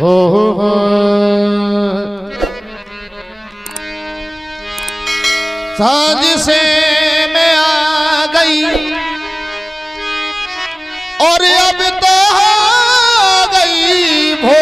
हो हो साँझ से मैं आ गई और अब तो हो गई भो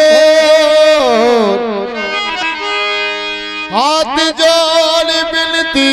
हाथ जोड़ बिनती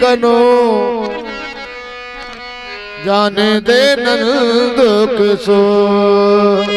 कनो। जाने दे नंद किशोर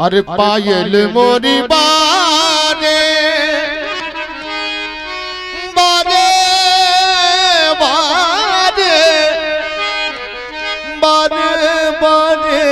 अरे पायल मोरी बाने बाने बाने बाने बाने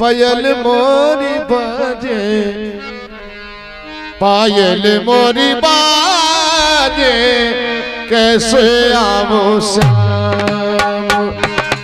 पायल मोरी बाजे पायल मोरी बाजे कैसे आवो श्याम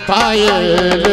पायल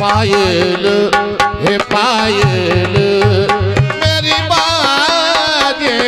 पायल हे पायल मेरी बाजे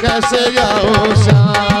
कैसे जाओ श्याम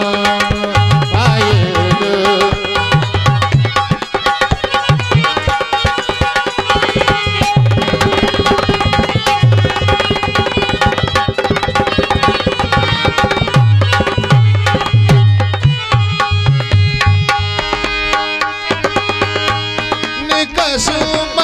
su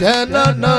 रुम झूम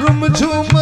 रुम झूम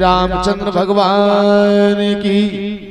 रामचंद्र भगवान की